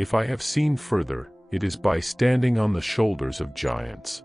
If I have seen further, it is by standing on the shoulders of giants.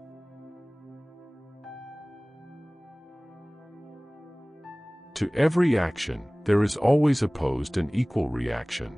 To every action, there is always opposed an equal reaction.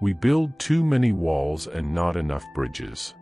We build too many walls and not enough bridges.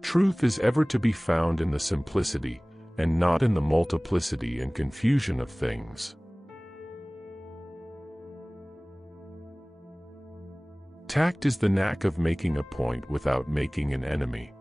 Truth is ever to be found in the simplicity, and not in the multiplicity and confusion of things. Tact is the knack of making a point without making an enemy.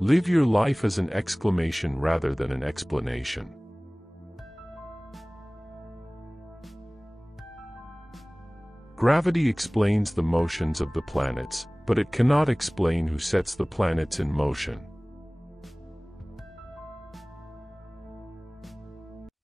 Live your life as an exclamation rather than an explanation. Gravity explains the motions of the planets, but it cannot explain who sets the planets in motion.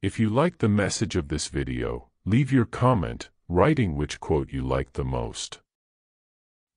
If you like the message of this video, leave your comment, writing which quote you like the most.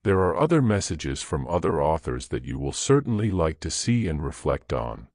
There are other messages from other authors that you will certainly like to see and reflect on.